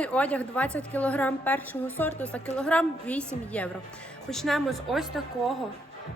Спортивний одяг 20 кг першого сорту за кілограм 8 євро. Почнемо з ось такого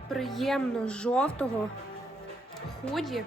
приємно жовтого худі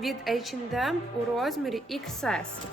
від H&M у розмірі XS.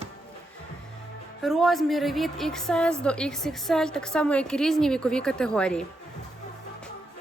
Розміри від XS до XXL, так само як і різні вікові категорії.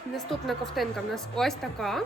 Наступна ковтинка в нас ось така.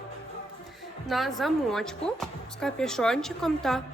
На замочку з капюшончиком та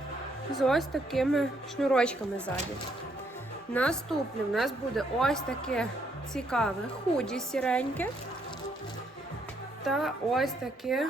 з ось такими шнурочками ззаді. Наступне в нас буде ось таке цікаве худі сіреньке. Та ось таке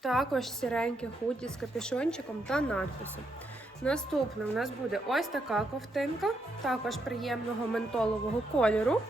також сіреньке худі з капюшончиком та надписом. Наступне у нас буде ось така ковтинка, також приємного ментолового кольору.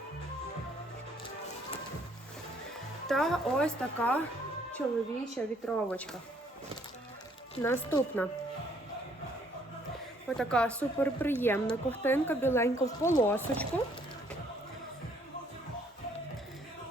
Та ось така чоловіча вітровочка. Наступна. Отака суперприємна ковтинка, біленька в полосочку.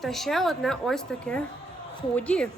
Та ще одне ось таке худі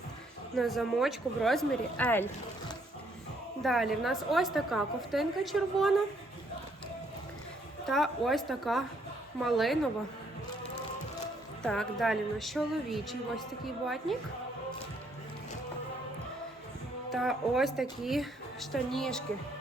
на замочку в розмірі L. Далі в нас ось така ковтинка червона. Та ось така малинова. Так, далі у нас чоловічий ось такий ватник. Та ось такі штанішки в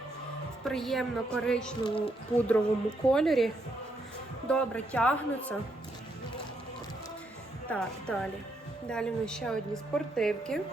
приємно коричневому пудровому кольорі. Добре тягнуться. Так, далі. Далі нас ще одні спортивки.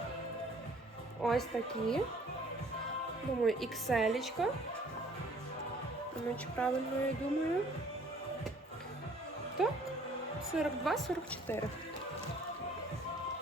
Ось такі. Думаю, XL. Ну, чи правильно я думаю? Так, 42-44.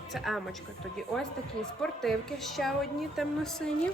Це емочка тоді. Ось такі спортивки, ще одні темно-сині.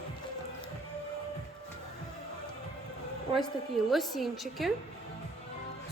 Ось такі лосінчики.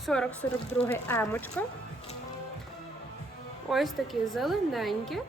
40-42 емочка. Ось такі зелененькі.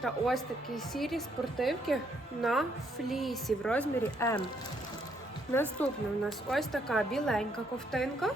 Та ось такі сірі спортивки на флісі в розмірі М. Наступна у нас ось така біленька ковтинка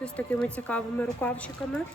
з такими цікавими рукавчиками.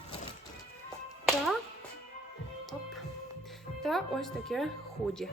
Та, оп, та ось таке худі.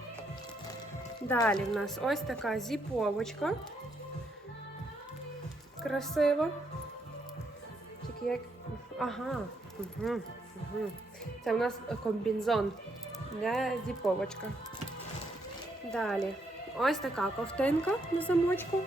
Далі в нас ось така зіповочка. Красива. Тільки як. Ага. Угу. Це в нас комбінзон, не зіповочка. Далі. Ось така ковтинка на замочку.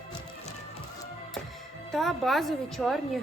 Та базові чорні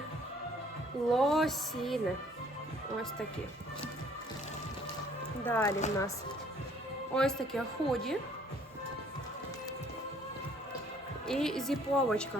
лосіни. Ось такі. Далі в нас ось таке худі. І зіповочка.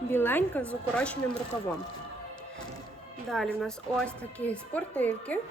Біленька з укороченим рукавом. Далі в нас ось такі спортивки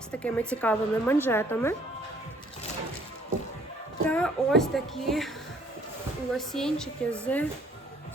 з такими цікавими манжетами. Та ось такі лосінчики з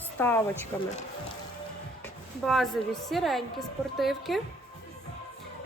ставочками. Базові сіренькі спортивки,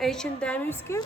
H&M-івські.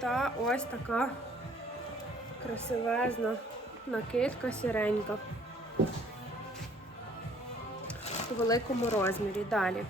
Та ось така красивезна накидка сіренька. У великому розмірі. Далі.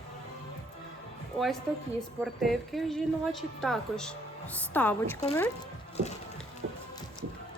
Ось такі спортивки жіночі, також з ставочками.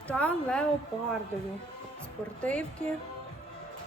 Та леопардові спортивки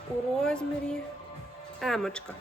у розмірі емочка.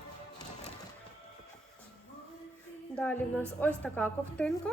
Далі в нас ось така ковтинка.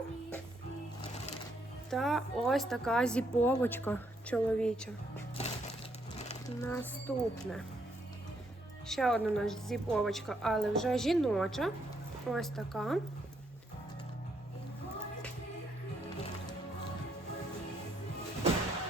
Та ось така зіповочка чоловіча. Наступне. Ще одна наша зіповочка, але вже жіноча. Ось така.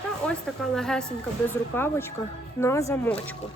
Та ось така легесенька безрукавочка на замочку.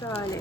Далі.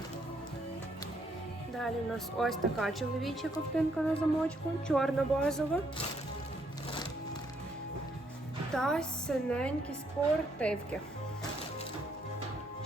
Далі у нас ось така чоловіча ковтинка на замочку, чорна базова. Та синенькі спортивки.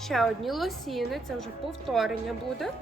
Ще одні лосіни, це вже повторення буде.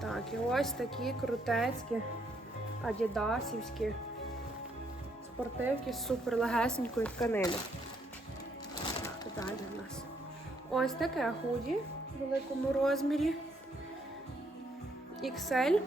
Так, і ось такі крутецькі, адідасівські спортивки з супер легесенької тканини. Так, далі у нас. Ось таке худі в великому розмірі. XL.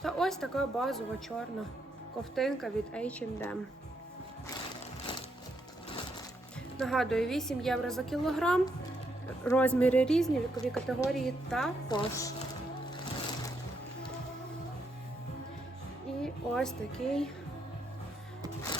Та ось така базова чорна ковтинка від H&M. Нагадую, 8 євро за кілограм. Розміри різні, вікові категорії також. І ось такий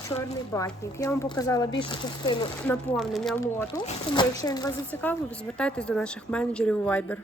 чорний батник. Я вам показала більшу частину наповнення лоту, тому якщо він вас зацікавив, звертайтесь до наших менеджерів у Viber.